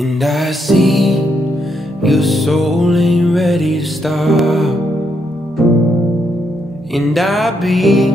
And I see your soul ain't ready to stop. And I be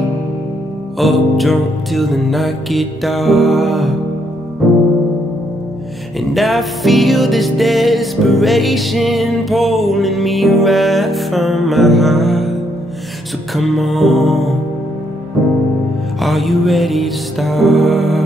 up drunk till the night get dark. And I feel this desperation pulling me right from my heart. So come on, are you ready to start?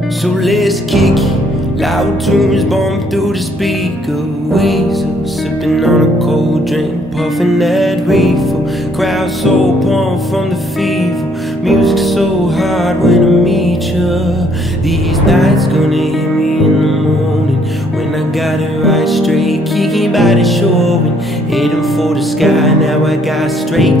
So let's kick it. Loud tunes bump through the speaker. Weasel sipping on a cold drink, puffing that reefer. Crowd so pumped from the fever. Music so hard when I meet ya. These nights gonna hit me in the morning when I got it right straight. Kicking by the shore and heading for the sky. Now I got straight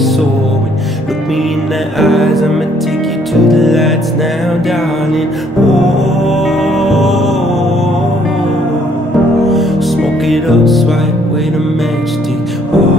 soaring. Look me in the eyes, I'ma take to the lights now, darling. Oh, smoke it up, swipe with a matchstick. Oh,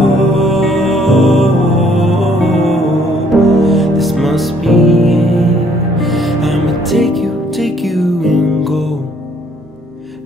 this must be it. I'ma take you, take you and go.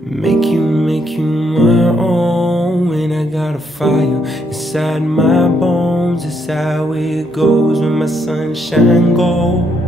Make you, make you my own When I got a fire inside my bones It's how it goes when my sunshine goes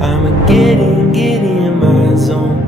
I'ma get in, get in my zone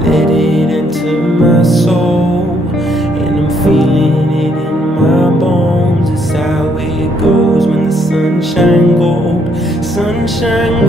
Let it enter my soul. And I'm feeling it in my bones. It's how it goes when the sunshine gold. Sunshine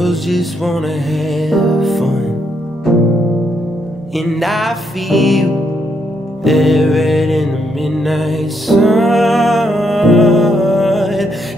girls just wanna have fun. And I feel they're red in the midnight sun.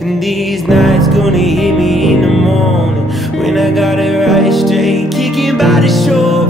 And these nights gonna hit me in the morning when I got it right straight, kicking by the shore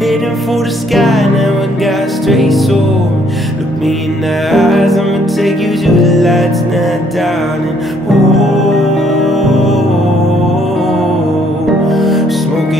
heading for the sky. Now I got straight soaring. Look me in the eyes, I'ma take you to the lights now, darling. Oh,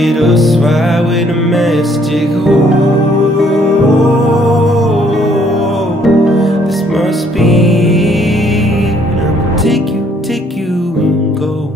it up, swire with a matchstick. Oh, this must be. I'ma take you, take you and go.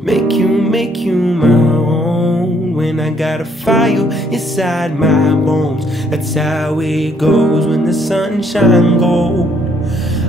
Make you, make you my own When I got a fire inside my bones That's how it goes when the sunshine gold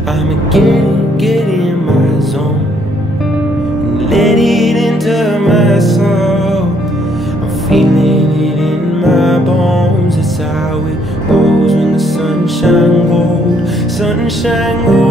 I'ma get in, get in my zone And let it enter Sunshine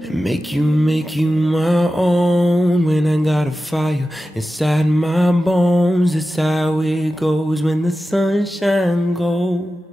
And make you, make you my own When I got a fire inside my bones. It's how it goes when the sunshine goes